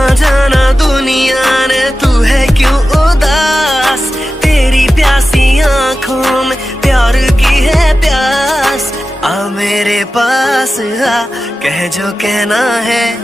ना जाना दुनिया ने तू है क्यों उदास? तेरी प्यासी आँखों में प्यार की है प्यास। आ मेरे पास, आ, कह जो कहना है।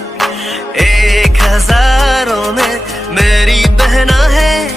एक हज़ारों में मेरी बहना है।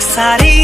सारी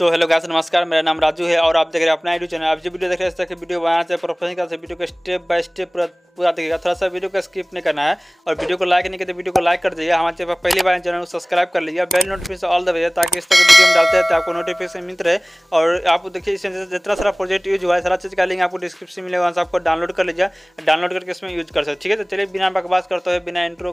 सो हेलो गाइस नमस्कार, मेरा नाम राजू है और आप देख रहे हैं अपना यूट्यूब चैनल आप जो वीडियो देख रहे हैं वीडियो बनाना चाहिए प्रोफेशनल का वीडियो को स्टेप बाय स्टेप पूरा देखिएगा। थोड़ा सा वीडियो को स्किप नहीं करना है और वीडियो को लाइक नहीं करते वीडियो को लाइक कर दीजिए। हमारे चैनल पर पहली बार चैनल को सब्सक्राइब कर लीजिए। बेल नोटिफिकेशन ऑल द ताकि इस तरह की वीडियो हम डालते हैं तो आपको नोटिफिकेशन मिलते रहे। और आप देखिए इसमें जितना सारा प्रोजेक्ट यूज़ हुआ है, सारा चीज़ का लिंक आपको डिस्क्रिप्शन मिलेगा। वहाँ से आपको डाउनलोड कर लीजिए डाउनलोड करके इसमें यूज़ कर सकते ठीक है तो चलिए बिना बकवास करते हुए, बिना इंट्रो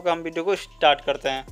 का हम वीडियो को स्टार्ट करते हैं।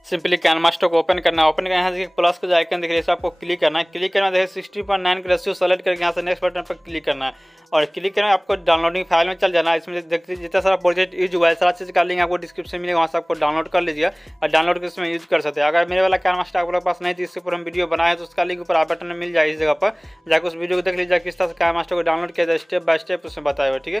सिंपली कैन मास्टर को ओपन करना है। ओपन करना यहाँ देखिए प्लस का जो आइकन दिख रही है आपको क्लिक करना है। क्लिक करना देखिए, सिक्सटी पॉइंट नाइन का रेशियो सेलेक्ट करके यहाँ से नेक्स्ट बटन पर क्लिक करना है। और क्लिक करना आपको डाउनलोडिंग फ़ाइल में चल जाना है। इसमें देखिए जितना सारा प्रोजेक्ट यूज़ हुआ है, सारा चीज़ का लिंक आपको डिस्क्रिप्शन मिलेगा, वहाँ से आपको डाउनलोड कर लीजिए और डाउनलोड कर इसमें यूज़ कर सकते हैं। अगर मेरे वाला कैन मास्टर आपके पास नहीं थी इसके ऊपर हम वीडियो बनाए तो उसका लिंक ऊपर आप बटन मिल जाए इस जगह पर। जाकर उस वीडियो को देख लीजिए, किस तरह से कैन मास्टर को डाउनलोड किया जाए स्टेप बाय स्टेप उसमें बताया हुआ ठीक है?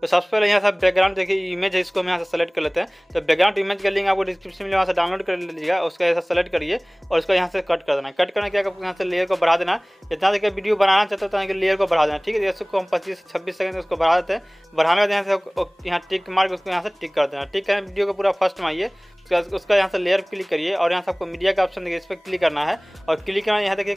तो सबसे पहले यहाँ से बैकग्राउंड देखिए इमेज है, इसको हम यहाँ से सेलेक्ट कर लेते हैं। तो बैकग्राउंड इमेज का लिंक आपको डिस्क्रिप्शन में वहाँ से डाउनलोड कर लीजिएगा, उसका ऐसा सेलेक्ट करिए और उसको यहाँ से कट कर देना। कट करना क्या आपको यहाँ से लेयर को बढ़ा देना। जितना देखिए वीडियो बनाना चाहते हो तो लेयर को बढ़ा देना, ठीक है? जैसे हम पच्चीस छब्बीस सेकंड उसको बढ़ा देते हैं, बढ़ाने के बाद यहाँ से यहाँ टिक मार के उसको यहाँ से टिक कर देना। टिक करें वीडियो को पूरा फ़र्स्ट में आइए। उसका उसका यहाँ से लेयर क्लिक करिए और यहाँ से आपको मीडिया का ऑप्शन देखिए, इस पर क्लिक करना है। और क्लिक करना, यहाँ देखिए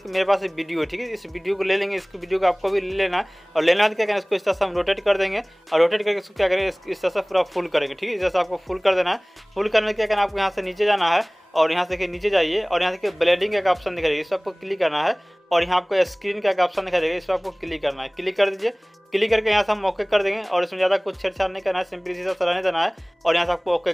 मेरे पास वीडियो है, ठीक है? इस वीडियो को ले लेंगे इस वीडियो को आपको भी ले लेना है। और लेना क्या करें, इसको इस तरह से हम रोटेट कर देंगे। और रोटेट करके इसको क्या करें, इस तरह से पूरा फुल करेंगे, ठीक है? इस तरह से आपको फुल कर देना है। फुल करने क्या करना आपको यहाँ से नीचे जाना है। और यहाँ से देखिए, नीचे जाइए। और यहाँ देखिए ब्लेडिंग का ऑप्शन दिखाई देगा, इस पर आपको क्लिक करना है। और यहाँ आपको स्क्रीन का ऑप्शन दिखाई देगा, इस पर आपको क्लिक करना है। क्लिक कर दीजिए। क्लिक करके यहाँ से हम ओके कर देंगे। और इसमें ज़्यादा कुछ छेड़छाड़ नहीं करना है सिंपली इसी से रहने देना है। और यहाँ से आपको ओके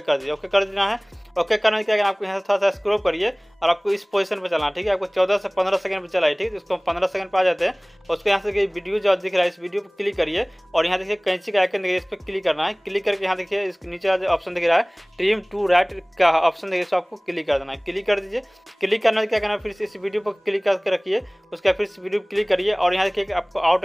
कर दीजिए। ओके कर देना है। ओके, करने के आपको यहाँ से थोड़ा सा स्क्रोप करिए और आपको इस पोजीशन पर चलना ठीक है? आपको चौदह से पंद्रह सेकंड पर चलाइए, ठीक है? इसको पंद्रह सेकंड पर आ जाते हैं। उसको यहाँ से वीडियो जो दिख रहा है, इस वीडियो पर क्लिक करिए और यहाँ देखिए कैंची का आइकन देखिए, इस पर क्लिक करना है। क्लिक करके यहाँ देखिए, इस नीचे जो ऑप्शन दिख रहा है ट्रीम टू राइट का ऑप्शन देखिए इसको आपको क्लिक कर देना है। क्लिक कर दीजिए। क्लिक करना क्या करना फिर इस वीडियो पर क्लिक करके रखिए। उसका फिर इस वीडियो पर क्लिक करिए और यहाँ देखिए आपको आउट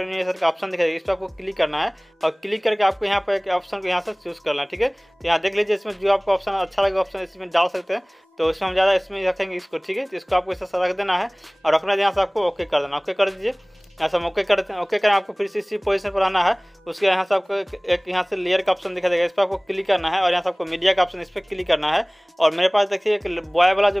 एनिमेशन का ऑप्शन दिखाई इस पर आपको क्लिक करना है और क्लिक करके आपको यहाँ पर एक ऑप्शन को यहाँ से चूज़ करना है, ठीक है? तो यहाँ देख लीजिए, इसमें जो आपको ऑप्शन अच्छा लगे ऑप्शन इसमें डाल सकते हैं। तो इसमें हम ज़्यादा इसमें रखेंगे इसको, ठीक है? तो इसको आपको इसे रख देना है और रखना यहाँ से आपको ओके कर देना। ओके कर दीजिए। यहाँ से हम ओके करते हैं। ओके करें आपको फिर से इसी पोजीशन पर आना है। उसके यहाँ से आपको एक यहाँ से लेयर का ऑप्शन दिखा देगा। इस पर आपको क्लिक करना है और यहाँ से आपको मीडिया का ऑप्शन इस पर क्लिक करना है। और मेरे पास देखिए एक बॉय वाला जो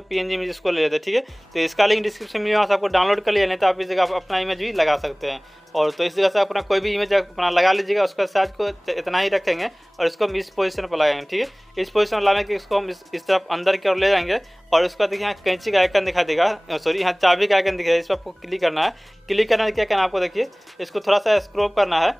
पी एन जी जिसको ले लेते हैं, ठीक है? तो इसका लिंक डिस्क्रिप्शन में वहाँ से आपको डाउनलोड कर लिया, नहीं तो आप इस जगह अपना इमेज भी लगा सकते हैं। और तो इस जगह से अपना कोई भी इमेज अपना लगा लीजिएगा उसका साइज़ को इतना ही रखेंगे और इसको हम इस पोजीशन पर लगाएँगे ठीक है? इस पोजीशन पर लाने के इसको हम इस, इस तरफ़ अंदर की ओर ले जाएँगे और उसका देखिए यहाँ कैंची का आइकन दिखा देगा सॉरी यहाँ चाबी का आइकन दिखेगा इस पर आपको क्लिक करना है। क्लिक करना है क्या करना आपको देखिए इसको थोड़ा सा स्क्रोप करना है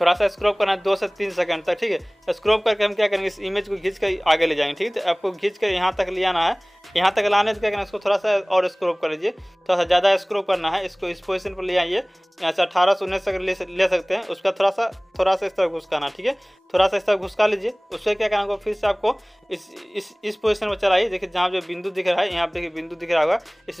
थोड़ा सा स्क्रॉप करना है दो से तीन सेकंड तक ठीक है? स्क्रॉप करके हम क्या करेंगे इस इमेज को खींच कर आगे ले जाएँगे ठीक है? तो आपको खींच कर यहाँ तक ले आना है यहाँ तक लाने से क्या करना है? इसको थोड़ा सा और स्क्रोप कर लीजिए। थोड़ा सा ज़्यादा स्क्रोप करना है। इसको इस पोजीशन पर ले आइए। यहाँ से अठारह सौ उन्नीस तक ले, सकते हैं। उसका थोड़ा सा थोड़ा सा इस तरह घुसकाना ठीक है? थोड़ा सा इस तरह घुसका लीजिए। उससे क्या करना होगा? फिर से आपको इस इस इस पोजीशन पर चलाइए। देखिए जहाँ जो बिंदु दिख रहा है यहाँ देखिए बिंदु दिख रहा होगा। इस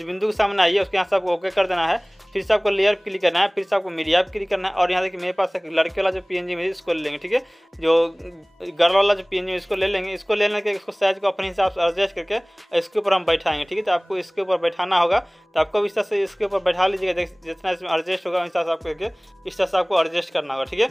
बिंदु के सामने आइए। उसके यहाँ से आपको ओके कर देना है। फिर से आपको लेयर क्लिक करना है। फिर से आपको मीडिया पर क्लिक करना है। और यहाँ देखिए मेरे पास लड़के वाला जो पी एन इसको ले लेंगे ठीक है? जो गर्ल वाला जो पी इसको ले लेंगे। इसको ले लेके इसको साइज़ को अपने हिसाब से एडजस्ट करके इसके ऊपर हम बैठाएँगे, ठीक है? तो आपको इसके ऊपर बैठाना होगा। तो आपको इस तरह से इसके ऊपर बैठा लीजिएगा। जितना इसमें एडजस्ट होगा तरह से आपको इस तरह से आपको एडजस्ट करना होगा, ठीक है?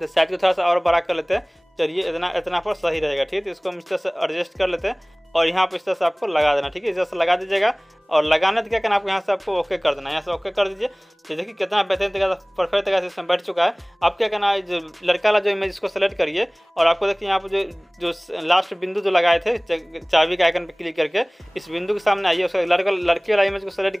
तो साइड को थोड़ा सा और बड़ा कर लेते हैं। चलिए, इतना इतना पर सही रहेगा, ठीक है? तो इसको हम इस तरह से एडजस्ट कर लेते हैं। और यहाँ पर इस तरह से आपको लगा देना, ठीक है? इस तरह से लगा दीजिएगा और लगाने तो क्या करना आपको यहाँ से आपको ओके कर देना यहाँ से ओके कर दीजिए। तो देखिए कितना बेहतरीन तरीका से परफेक्ट तरीका से इसमें बैठ चुका है। आप क्या करना है, जो लड़का वाला जो इमेज इसको सेलेक्ट करिए और आपको देखिए यहाँ पर जो जो लास्ट बिंदु जो लगाए थे चाबी के आइकन पर क्लिक करके, इस बिंदु के सामने आइए, उसका लड़का, लड़की वाला इमेज को सेलेक्ट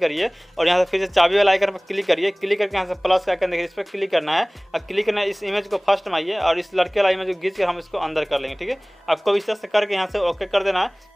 करिए और यहाँ से फिर से चाबी वाला आइकन पर क्लिक करिए। क्लिक करके यहाँ से प्लस का आइकन देखिए, इस पर क्लिक करना है। और क्लिक करना इस इमेज को फ़र्स्ट में आइए और इस लड़के वाला इमेज को घींच कर हम इसको अंदर कर लेंगे, ठीक है? आपको इस तरह से करके यहाँ से ओके कर देना है।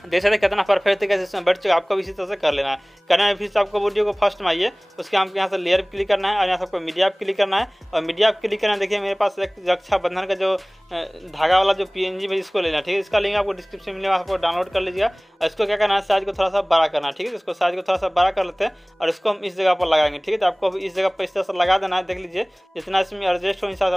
देख सकते कितना परफेक्ट तरीके से बैठ चुका आपको इसी तरह से कर लेना है। करना है, फिर से आपको वीडियो को फ़र्स्ट में आइए, उसके आपको यहाँ से लेयर क्लिक करना है और यहाँ से आपको मीडिया क्लिक करना है। और मीडिया क्लिक करना है, देखिए मेरे पास एक रक्षाबंधन का जो धागा वाला जो पी एन में इसको लेना, ठीक है? इसका लिंक आपको डिस्क्रिप्शन में आपको डाउनलोड कर लीजिएगा। और इसको क्या करना है? साइज़ को थोड़ा सा बड़ा करना ठीक है? इसको साइज़ को थोड़ा सा बड़ा कर लेते हैं और इसको हम इस जगह पर लगाएँगे, ठीक है? तो आपको इस जगह पर इस तरह से लगा देना है, देख लीजिए। जितना इसमें एडजस्ट हो हिसाब से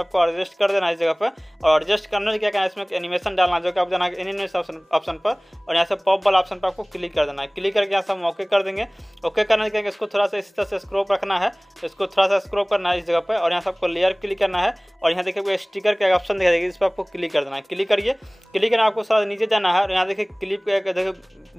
आपको एडजस्ट कर देना है इस जगह पर। और एडजस्ट करने से क्या करना है? इसमें एनिमेशन डालना जो कि आप जाना एनिमेशन ऑप्शन ऑप्शन पर। और यहाँ से पॉप वाला ऑप्शन पर आपको क्लिक कर देना है। क्लिक करके यहाँ से हम ओके कर देंगे। ओके करने के इसको थोड़ा सा इस तरह से स्क्रोप रखना है। इसको थोड़ा सा स्क्रोप करना है इस जगह पर। और यहाँ से आपको लेयर क्लिक करना है। और यहाँ देखिए स्टिकर का ऑप्शन दिखाई देगा इस पर आपको क्लिक कर देना है। क्लिक करिए। क्लिक करना आपको थोड़ा नीचे जाना है और यहाँ देखिए क्लिप देखिए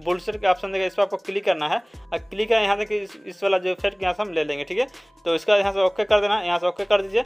बुलसर का ऑप्शन देखिए इस पर आपको क्लिक करना है। और क्लिक करना यहाँ देखिए इस, वाला जो इफ़ेक्ट यहाँ से हम ले लेंगे ठीक है? तो इसका यहाँ से ओके कर देना यहाँ से ओके कर दीजिए।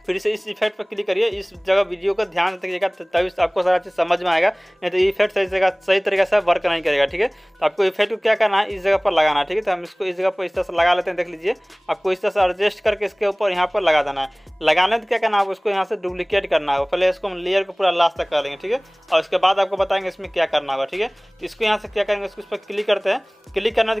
फिर से इस इफ़ेक्ट पर क्लिक करिए। इस जगह वीडियो का ध्यान रखिएगा तभी आपको सारा चीज़ समझ में आएगा। नहीं तो इफ़ेक्ट सही जगह, सही तरीके से वर्क नहीं करेगा, ठीक है? तो आपको इफ़ेक्ट को क्या करना है? इस जगह पर लगाना है, ठीक है? तो हम इसको इस जगह पर इस तरह से लगा लेते हैं, देख लीजिए। आपको इस तरह से एडजस्ट करके इसके ऊपर यहाँ पर लगा देना है। लगाने तो क्या करना है? उसको यहाँ से डुप्लीकेट करना होगा। पहले इसको हम लेयर को पूरा लास्ट तक कर लेंगे, ठीक है? और उसके बाद आपको बताएँगे इसमें क्या करना होगा, ठीक है? इसको यहाँ से क्या करेंगे? इसको इस पर क्लिक करते हैं। क्लिक करना तो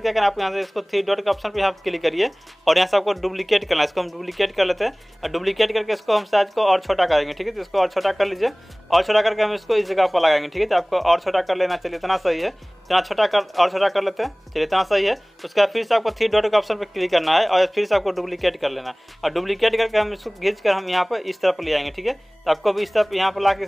क्या करना आपको यहाँ से इसको थ्री डॉट के ऑप्शन पर यहाँ क्लिक करिए। और यहाँ से आपको डुप्लीकेट करना है। इसको हम डुप्लीकेट कर लेते हैं। और डुप्लीकेट करके इसको हम साइज़ को और छोटा करेंगे, ठीक है? तो इसको और छोटा कर लीजिए। और छोटा करके हम इसको इस जगह पर लगाएँगे, ठीक है? तो आपको और छोटा कर लेना, चलिए, इतना सही है। इतना छोटा कर, और छोटा कर लेते हैं, चलिए, इतना सही है। उसके बाद फिर से आपको थ्री डॉट के ऑप्शन पर क्लिक करना है और फिर से आपको डुप्लीकेट कर लेना है। और डुप्लीकेट करके हम इसको खींच कर हम यहाँ पर इस तरफ़ ले आएँगे, ठीक है? तो आपको भी इस तरफ़, यहाँ पर ला के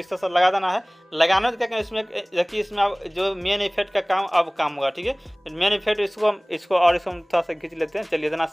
इस तरह से लगा देना है। लगाना क्या करें, इसमें देखिए इसमें अब जो मेन इफ़ेक्ट का काम अब काम होगा, ठीक है? मेन इफ़ेक्ट इसको हम, इसको और इसको हम थोड़ा सा खींच लेते हैं। चलिए, इतना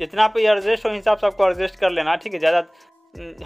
जितना पे एडजस्ट हो हिसाब से आपको एडजस्ट कर लेना है ठीक है? ज़्यादा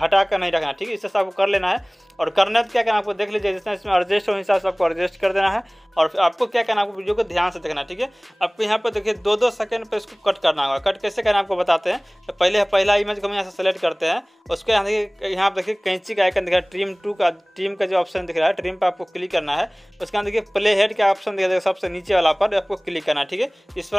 हटा कर नहीं रखना, ठीक है? इससे आपको कर लेना है। और करने तो क्या करना आपको देख लीजिए, जितना इसमें एडजस्ट हो हिसाब से आपको एडजस्ट कर देना है। और फिर आपको क्या करना है, आपको वीडियो को ध्यान से देखना ठीक है? आपको यहाँ पर देखिए दो दो सेकंड पर इसको कट करना होगा। कट कैसे करना आपको बताते हैं। तो पहले, पहला इमेज को हम यहाँ से सेलेक्ट करते हैं। उसके यहाँ देखिए, यहाँ पर देखिए, कैंची का आइकन दिख रहा है ट्रीम टू का ट्रीम का जो ऑप्शन दिख रहा है ट्रीम पर आपको क्लिक करना है। उसके यहाँ देखिए प्ले हेड का ऑप्शन दिखा सबसे नीचे वाला पर आपको क्लिक करना है, ठीक है? इस पर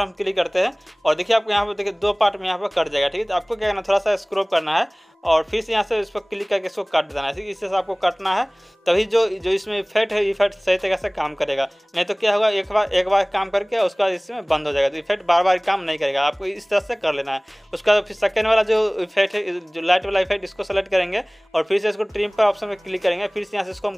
हम क्लिक करते हैं। और देखिए, आपको यहाँ पर देखिए, दो पार्ट में यहाँ पर कट जाएगा, ठीक है? तो आपको क्या करना थोड़ा सा स्क्रोप करना है। और फिर से यहाँ से इस पर क्लिक करके इसको काट देना है इससे आपको काटना है। तभी जो जो इसमें इफ़ेक्ट है इफ़ेक्ट सही तरीके से काम करेगा। नहीं तो क्या होगा, एक बार एक बार काम करके उसके बाद इसमें बंद हो जाएगा। तो इफ़ेक्ट बार बार काम नहीं करेगा। आपको इस तरह से कर लेना है। उसका फिर सेकेंड वाला जो इफ़ेक्ट है, जो लाइट वाला इफ़ेक्ट इसको सेलेक्ट करेंगे और फिर से इसको ट्रिम पर ऑप्शन पर क्लिक करेंगे। फिर से यहाँ से इसको हम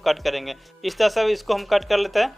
कट करेंगे। इस तरह से इसको हम कट कर लेते हैं।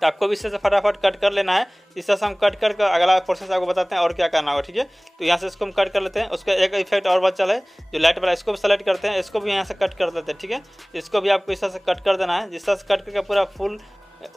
तो आपको भी इससे फटाफट कट कर लेना है। इस तरह से हम कट कर अगला प्रोसेस आपको बताते हैं और क्या करना होगा, ठीक है? तो यहाँ से इसको हम कट कर लेते हैं। उसका एक इफ़ेक्ट और बचा है जो लाइट वाला, इसको भी सेलेक्ट करते हैं। इसको भी यहाँ से कट कर देते हैं, ठीक है? इसको भी आपको इस तरह से कट कर देना है। जिस तरह से कट करके पूरा फुल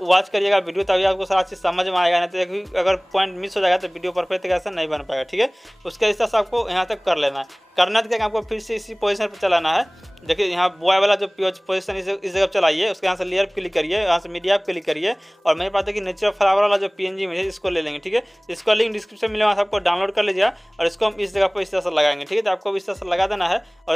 वॉच करिएगा वीडियो तभी आपको सारा चीज़ समझ में आएगा नहीं तो एक भी अगर पॉइंट मिस हो जाएगा तो वीडियो परफेक्ट तरीके से नहीं बन पाएगा ठीक है उसके हिसाब से आपको यहाँ तक कर लेना है करना तो क्या आपको फिर से इसी पोजीशन पर चलाना है देखिए यहाँ बॉय वाला जो पोजीशन इस जगह चलाइए उसके यहाँ से लेयर क्लिक करिए यहाँ से मीडिया क्लिक करिए और मेरे पास देखिए नेचुरल फ्लावर वाला जो पी एन है इसको ले लेंगे ठीक है इसका लिंक डिस्क्रिप्शन मिलेगा आपको डाउनलोड कर लीजिए और इसको हम इस जगह पर इस तरह से लगाएँगे ठीक है तो आपको इस तरह से लगा देना है और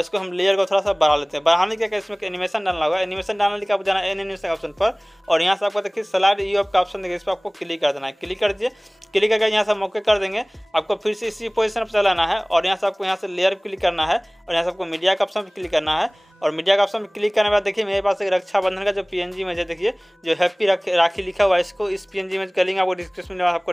इसको हम लेयर को थोड़ा सा बढ़ा लेते हैं बढ़ाने के इसमें एनिमेशन डालना होगा एनिमेशन डालने के आप जाना एनिमेशन ऑप्शन पर और यहाँ से आपको देखिए सलाड ई का ऑप्शन देखिए इस पर आपको क्लिक कर देना है। क्लिक कर दीजिए। क्लिक करके यहाँ से मौके कर देंगे। आपको फिर से इसी पोजिशन पर चलाना है और यहाँ से आपको यहाँ से लेयर क्लिक करना है और यहाँ से आपको मीडिया का ऑप्शन क्लिक करना है। और मीडिया का ऑप्शन में क्लिक करने के बाद देखिए, मेरे पास एक रक्षाबंधन का जो पीएनजी इमेज है, देखिए, जो हैप्पी राखी लिखा हुआ है, इसको इस पीएनजी इमेज का लिंक आपको डिस्क्रिप्शन में आपको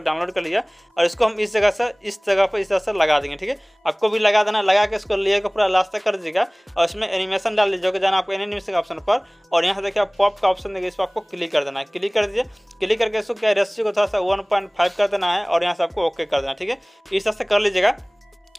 डाउनलोड कर लिया और इसको हम इस जगह से, इस जगह पर इस तरह से लगा देंगे, ठीक है? आपको भी लगा देना, लगा के इसको लेयर को पूरा लास्ट तक कर दीजिएगा और इसमें एनिमेशन डाल लीजिएगा जाना आपको एनिमेशन ऑप्शन पर। और यहाँ से देखिए, आप पॉप का ऑप्शन देखिए इस पर आपको क्लिक कर देना है। क्लिक कर दीजिए क्लिक करके इसको क्या रेस्सी को थोड़ा सा वन कर देना है और यहाँ से आपको ओके कर देना ठीक है? इस तरह से कर लीजिएगा।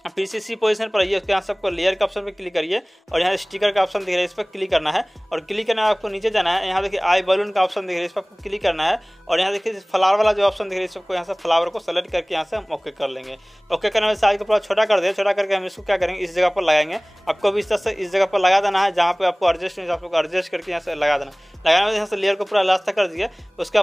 पी सी सी पोजिशन पर आइए उसके यहाँ सबको लेयर का ऑप्शन पर क्लिक करिए और यहाँ स्टिकर का ऑप्शन दिख रहा है, इस पर क्लिक करना है और क्लिक करना है, आपको नीचे जाना है, यहाँ देखिए आई बलून का ऑप्शन दिख रहा है, इस पर आपको क्लिक करना है और यहाँ देखिए फ्लावर वाला जो ऑप्शन दिख रहा है इसको यहाँ से फ्लावर को सेलेक्ट करके यहाँ से हम ओके कर लेंगे। ओके करने में साइज़ को पूरा छोटा कर दे छोटा करके हम इसको क्या करेंगे, इस जगह पर लगाएँगे। आपको भी इस तरह से इस जगह पर लगा देना है, जहाँ पर आपको एडजस्ट नहीं आपको एडजस्ट करके यहाँ से लगा देना लगाने में यहाँ से लेयर को पूरा लास्ट तक कर दिए उसका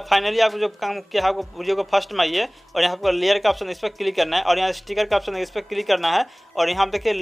फाइनली आप जो काम किया आपको वीडियो को फ़र्स्ट में आइए और यहाँ पर लेयर का ऑप्शन इस पर क्लिक करना है और यहाँ स्टिकर का ऑप्शन इस पर क्लिक करना है। और यहाँ पर देखिए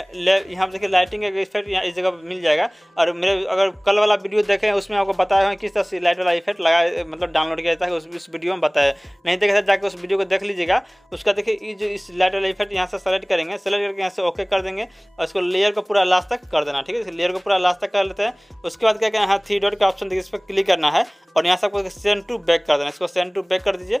यहाँ देखिए लाइटिंग का इफ़ेक्ट यहाँ इस जगह मिल जाएगा। और मेरे अगर कल वाला वीडियो देखें उसमें आपको बताया है किस तरह से लाइट वाला इफ़ेक्ट लगा मतलब डाउनलोड किया जाता है उस, उस वीडियो में बताया नहीं देखे जाकर उस वीडियो को देख लीजिएगा। उसका देखिए ये जो इस लाइट वाला इफ़ेक्ट यहाँ से सेलेक्ट करेंगे सेलेक्ट करके यहाँ से ओके कर देंगे और उसको लेयर को पूरा लास्ट तक कर देना ठीक है? लेयर को पूरा लास्ट तक कर लेते हैं। उसके बाद क्या क्या यहाँ थ्री डॉट का ऑप्शन देखिए इस पर क्लिक करना है और यहाँ से आपको सेंड टू बैक कर देना इसको सेंड टू बैक कर दीजिए।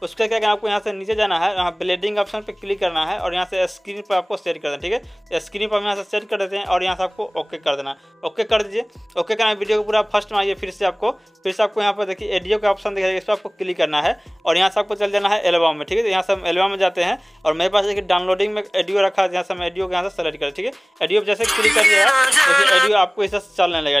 उसके क्या करना आपको यहाँ से नीचे जाना है यहाँ ब्लेडिंग ऑप्शन पर क्लिक करना है और यहाँ से स्क्रीन पर आपको सेट कर देना, ठीक है? स्क्रीन पर हम यहाँ से सेट कर देते हैं और यहाँ से आपको ओके कर देना। ओके कर दीजिए। ओके करना वीडियो को पूरा फ़र्स्ट में आइए, फिर से आपको फिर से आपको यहाँ पर देखिए एडियो का ऑप्शन दिखाई इस पर आपको क्लिक करना है और यहाँ से आपको चल जाना है एल्बम में, ठीक है? यहाँ से हम एल्बम में जाते हैं और मेरे पास देखिए डाउनलोडिंग में एडियो रखा है यहाँ से हम एडियो को यहाँ से सेलेक्ट करें, ठीक है? एडियो जैसे क्लिक करिएगा जैसे एडियो आपको इसे चलने लगेगा,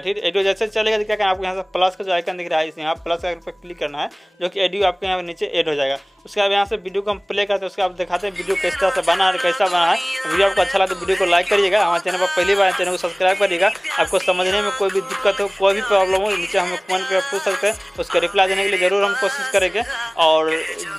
ठीक है? एडियो जैसे चलेगा तो क्या करना आपको यहाँ से प्लस का जो आइकन दिख रहा है, इस यहाँ प्लस का क्लिक करना है, जो कि एडियो आपके यहाँ नीचे एड हो जाएगा। उसके बाद यहाँ से वीडियो को हम प्ले करते हैं, उसके बाद दिखाते हैं वीडियो किस तरह से बना है, कैसा बना है। वीडियो आपको अच्छा लगा तो वीडियो को लाइक करिएगा, हमारे चैनल पर पहली बार चैनल को सब्सक्राइब करिएगा। आपको समझने में कोई भी दिक्कत हो, कोई भी प्रॉब्लम हो, नीचे हमें कमेंट कर पूछ सकते हैं, उसका रिप्लाई देने के लिए ज़रूर हम कोशिश करेंगे। और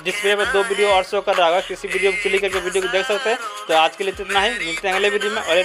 डिस्प्ले पर दो वीडियो और शो कर रहा होगा, किसी वीडियो को क्लिक करके वीडियो को देख सकते हैं। तो आज के लिए इतना ही, मिलते हैं अगले वीडियो में, और